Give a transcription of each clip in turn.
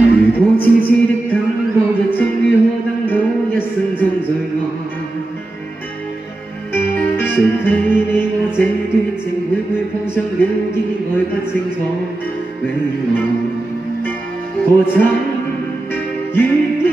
如果痴痴的等到日，終於可等到一生中最愛。誰替你我這段情，會會碰上了意外，不清楚未來。何曾遇見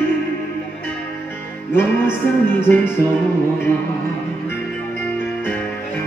我心中所愛？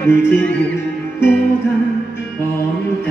每天要孤单看海。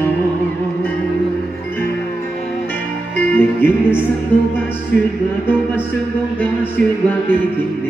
宁愿一生都不说话，都不相干假说话欺骗你。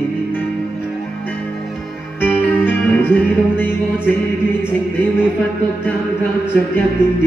留意到你我这段情，你会发觉间隔着一点点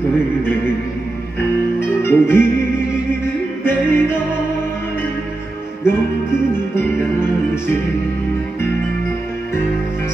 距离，无语地爱，我偏不敢说，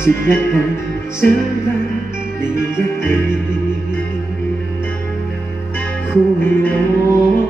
xin nhắc anh giữ ra để nhắc anh không yêu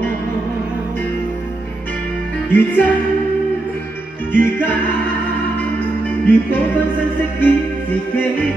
dù chân, dù cả dù cố vẫn sẵn sẽ kiếm gì kể.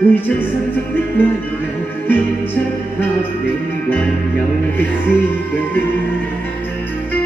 Ui chân sân trong tích loài nhau khiến chắc ta tình hoàn nhau tình gì kể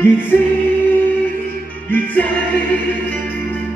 dù gì dù chạy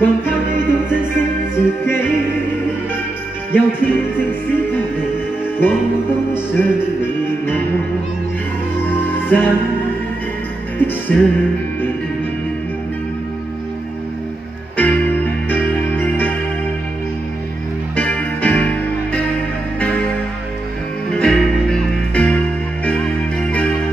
còn khắp đây đúng chân sân 自己，有天正使得你我都想你。真的想你。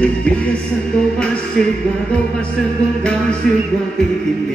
宁愿一生 都不说话，都不相干假说话欺骗你。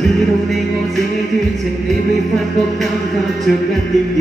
知道你我这段情，你会发觉间隔着一点点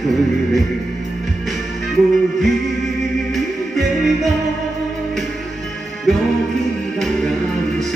距离，无语的爱，我偏不敢说，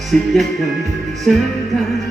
说一句想跟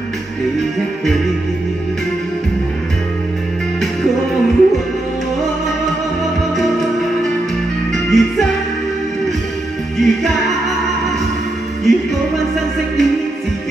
如果分身飾演自己，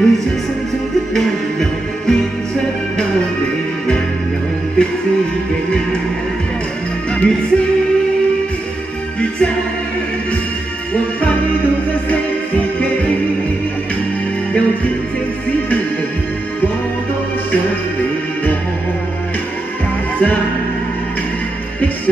会将心中的温柔献出給你還有的知己。如知如醉，還揮動珍惜自己。有天正使分離，我都想你我真的想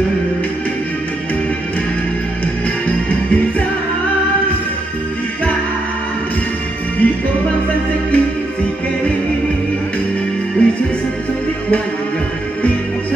會將心中的溫柔獻出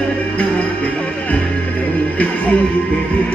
給你朋友的知己。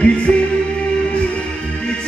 如痴如醉，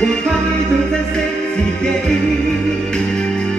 和揮動珍惜自己。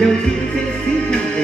有天即使分離，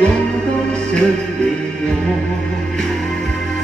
我都想你我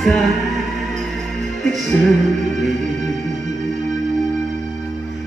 真的想你。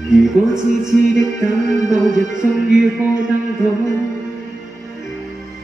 如果痴痴的等到日，終於可等到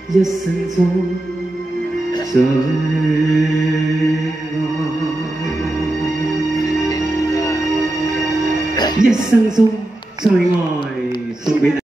一生中最爱，一生中最爱，送俾你。